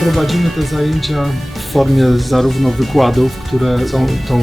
prowadzimy te zajęcia w formie zarówno wykładów, które są tą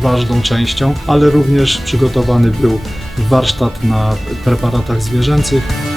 ważną częścią, ale również przygotowany był warsztat na preparatach zwierzęcych.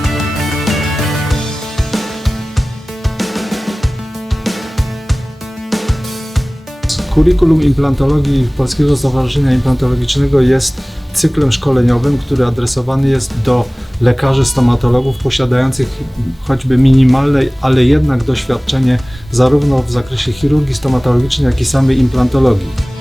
Kurikulum implantologii Polskiego Stowarzyszenia Implantologicznego jest cyklem szkoleniowym, który adresowany jest do lekarzy stomatologów posiadających choćby minimalne, ale jednak doświadczenie zarówno w zakresie chirurgii stomatologicznej, jak i samej implantologii.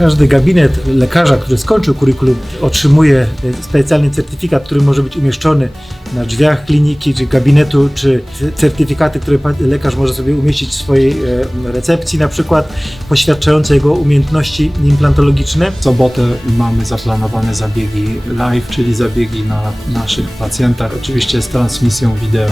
Każdy gabinet lekarza, który skończył kurikulum, otrzymuje e, specjalny certyfikat, który może być umieszczony na drzwiach kliniki czy gabinetu, czy certyfikaty, które lekarz może sobie umieścić w swojej recepcji, na przykład poświadczające jego umiejętności implantologiczne. W sobotę mamy zaplanowane zabiegi live, czyli zabiegi na naszych pacjentach, oczywiście z transmisją wideo.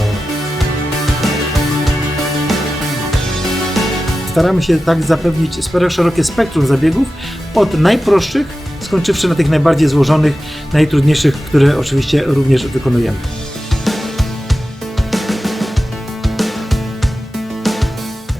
Staramy się tak zapewnić szerokie spektrum zabiegów, od najprostszych, skończywszy na tych najbardziej złożonych, najtrudniejszych, które oczywiście również wykonujemy.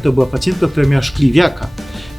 To była pacjentka, która miała szkliwiaka,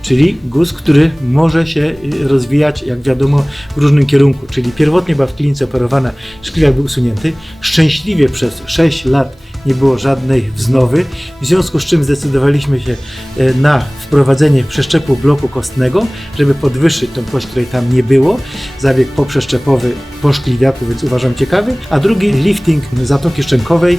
czyli guz, który może się y, rozwijać, jak wiadomo, w różnym kierunku. Czyli pierwotnie była w klinice operowana, szkliwiak był usunięty. Szczęśliwie przez 6 lat nie było żadnej wznowy, w związku z czym zdecydowaliśmy się e, na wprowadzenie przeszczepu bloku kostnego, żeby podwyższyć tą kość, której tam nie było. Zabieg poprzeszczepowy po szkliwiaku, więc uważam ciekawy. A drugi lifting zatoki szczękowej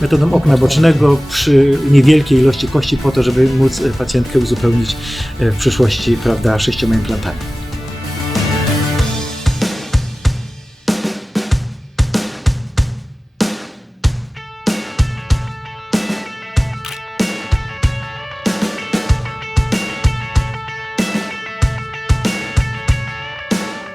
metodą okna bocznego przy niewielkiej ilości kości po to, żeby móc e, pacjentkę uzupełnić e, w przyszłości, prawda, sześcioma implantami.